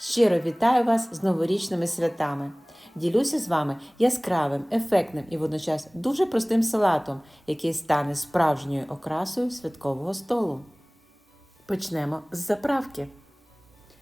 Щиро вітаю вас з новорічними святами. Ділюся з вами яскравим, ефектним і водночас дуже простим салатом, який стане справжньою окрасою святкового столу. Почнемо з заправки.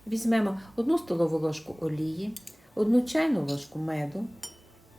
Візьмемо одну столову ложку олії, одну чайну ложку меду,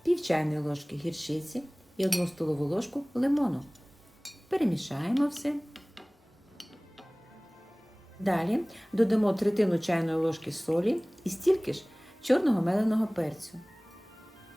пів чайної ложки гірчиці і одну столову ложку лимону. Перемішаємо все. Далі додамо третину чайної ложки солі і стільки ж чорного меленого перцю.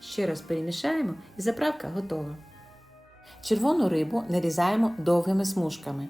Ще раз перемішаємо і заправка готова. Червону рибу нарізаємо довгими смужками.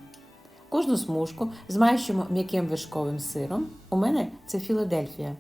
Кожну смужку змащуємо м'яким вершковим сиром. У мене це Філадельфія.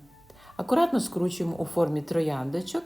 Акуратно скручуємо у формі трояндочок.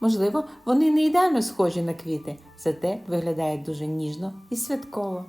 Можливо, вони не ідеально схожі на квіти, зате виглядають дуже ніжно і святково.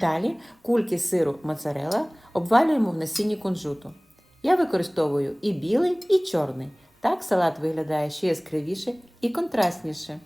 Далі кульки сиру моцарелла обвалюємо в насінні кунжуту. Я використовую і білий, і чорний. Так салат виглядає ще яскравіше і контрастніше.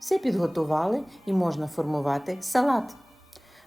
Все підготували і можна формувати салат.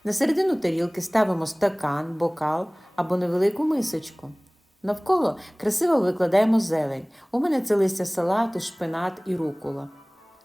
На середину тарілки ставимо стакан, бокал або невелику мисочку. Навколо красиво викладаємо зелень. У мене це листя салату, шпинат і рукола.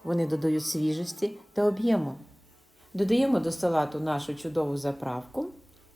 Вони додають свіжості та об'єму. Додаємо до салату нашу чудову заправку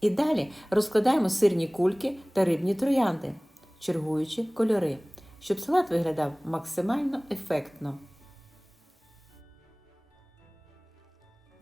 і далі розкладаємо сирні кульки та рибні троянди, чергуючи кольори, щоб салат виглядав максимально ефектно.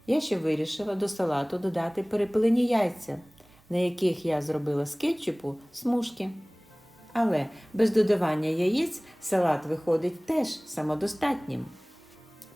Я ще вирішила до салату додати перепилені яйця, на яких я зробила з кетчупу смужки. Але без додавання яєць салат виходить теж самодостатнім.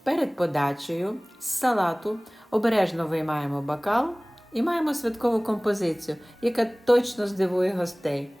Перед подачею з салату обережно виймаємо бокал і маємо святкову композицію, яка точно здивує гостей.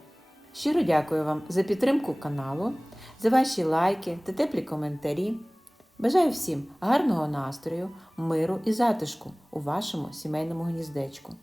Щиро дякую вам за підтримку каналу, за ваші лайки та теплі коментарі. Бажаю всім гарного настрою, миру і затишку у вашому сімейному гніздечку.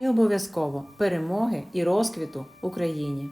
І обов'язково перемоги і розквіту Україні!